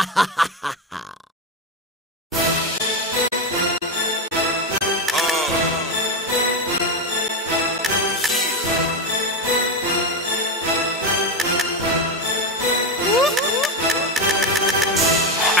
I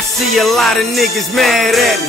see a lot of niggas mad at me.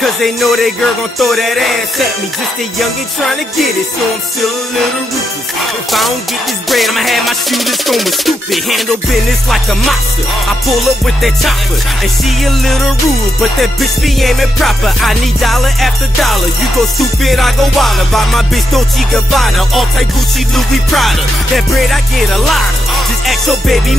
Cause they know that girl gon' throw that ass at me. Just a youngin' trying to get it, so I'm still a little ruthless. If I don't get this bread, I'ma have my shooters going stupid. Handle business like a monster. I pull up with that chopper, and she a little rude, but that bitch be aiming proper. I need dollar after dollar. You go stupid, I go wilder. Buy my bitch Dolce Gabbana, all type Gucci, Louis Prada. That bread I get a lot of. Just ask your baby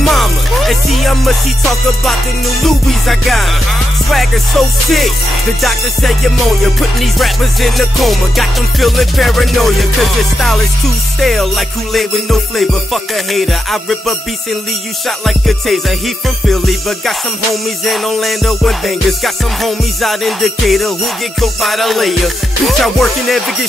mama and see how much she talk about the new Louis I got. her. Swagger so sick, the doctor said pneumonia. Putting these rappers in a coma, got them feeling paranoia. Cause your style is too stale, like Kool-Aid with no flavor. Fuck a hater, I rip a beast and leave you shot like a taser. He from Philly, but got some homies in Orlando and bangers. Got some homies out in Decatur who get cooked by the layer. Bitch, I work and never get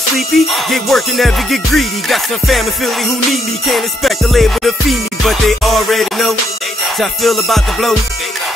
sleepy, get work and never get greedy. Got some fam in Philly who need me, can't expect the label to feed me, but they already know. how I feel about the blow.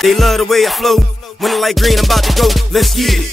They love the way I flow. When I like green, I'm about to go. Let's get it.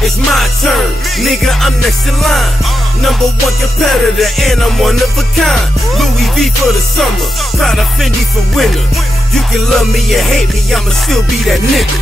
It's my turn, nigga. I'm next in line. Number one competitor, and I'm one of a kind. Louis V for the summer, of Fendi for winter. You can love me or hate me, I'ma still be that nigga.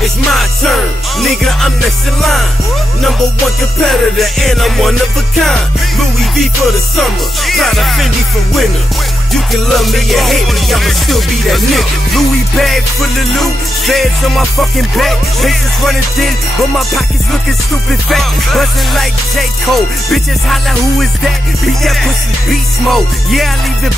It's my turn, nigga. I'm next in line. Number one competitor, and I'm one of a kind. Louis V for the summer, of Fendi for winter. You can love me or hate me, Still be that nigga. Louis bag full of loot, feds on my fucking back. Faces running thin, but my pockets looking stupid fat. Buzzing like J. Cole, bitches holla, who is that? Beat that pussy beast mode. Yeah, I leave it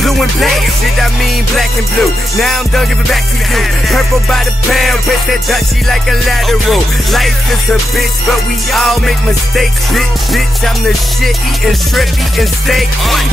blue and black. Shit, I mean black and blue. Now I'm done, give it back to you. Purple by the pound, bitch that Dutchie like a lateral. Life is a bitch, but we all make mistakes. Bitch, bitch, I'm the shit, eating shrimp, eating steak.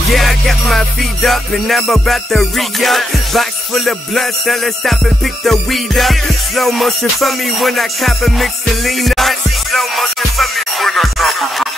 Yeah, I got my feet up, and I'm about to re-up. Box full of blunts, now let's stop and pick the weed up. Slow motion for me when I cop and mix the lean up. Slow motion for me when I cop and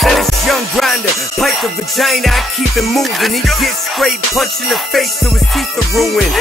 Said it's young grinder, pipe the vagina, keep it moving. He gets straight punch in the face till his teeth are ruined.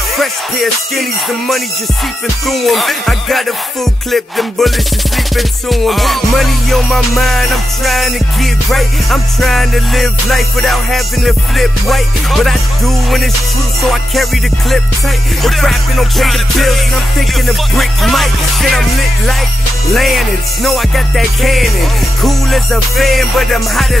Fresh pair of skinnies, the money just seeping through him. I got a full clip, them bullets just sleeping to him. Money on my mind, I'm trying to get right. I'm trying to live life without having to flip white. But I do when it's true, so I carry the clip tight. If rapping don't pay the bills, and I'm thinking of brick Mike. Shit, I'm lit like Lannons. Know I got that cannon. Cool as a fan, but I'm hotter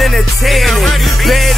than a tannin.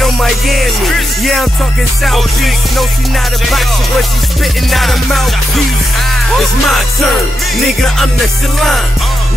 On Miami. Yeah, I'm talking Southeast. No, she not a boxer, but she spitting out a mouthpiece. It's my turn, nigga. I'm next in line.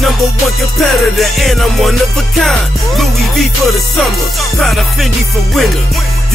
Number one competitor, and I'm one of a kind. Louis V for the summer, of Fendi for winter.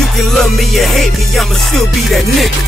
You can love me or hate me, I'ma still be that nigga.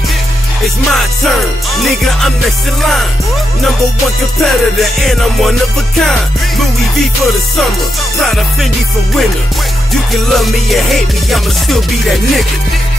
It's my turn, nigga. I'm next in line. Number one competitor, and I'm one of a kind. Louis V for the summer, of Fendi for winter. You can love me or hate me, I'ma still be that nigga.